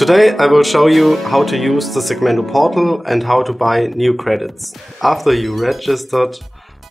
Today I will show you how to use the SECMENDO portal and how to buy new credits. After you registered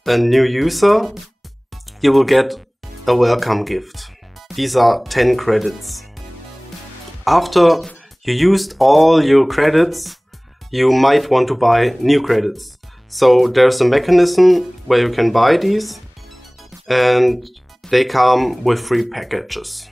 a new user, you will get a welcome gift. These are 10 credits. After you used all your credits, you might want to buy new credits. So there's a mechanism where you can buy these and they come with free packages.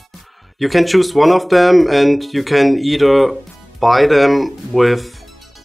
You can choose one of them and you can either buy them with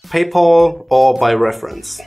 PayPal or by reference.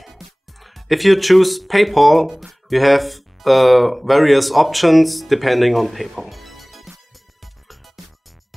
If you choose PayPal, you have uh, various options depending on PayPal.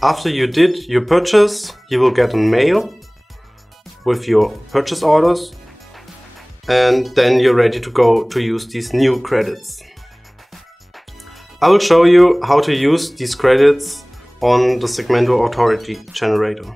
After you did your purchase, you will get a mail with your purchase orders and then you're ready to go to use these new credits. I will show you how to use these credits on the SECMENDO Authority generator.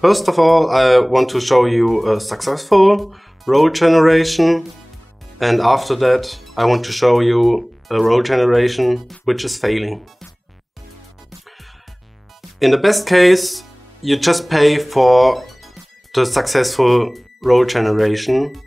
First of all, I want to show you a successful role generation and after that I want to show you a role generation which is failing. In the best case, you just pay for the successful role generation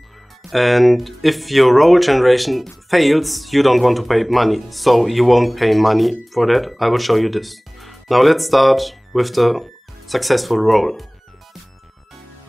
and if your role generation fails, you don't want to pay money. So you won't pay money for that. I will show you this. Now let's start with the successful role.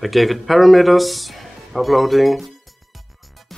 I gave it parameters, uploading.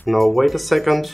Now wait a second.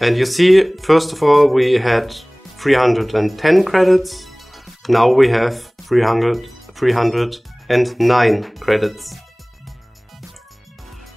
And you see, first of all, we had 310 credits. Now we have 300, 309 credits.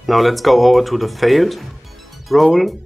Now let's go over to the failed role.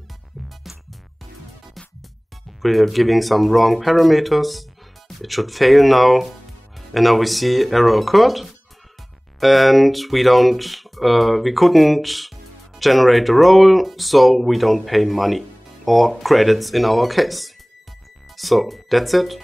We are giving some wrong parameters. It should fail now. And now we see error occurred. And we don't, uh, we couldn't generate the role, so we don't pay money or credits in our case. So that's it.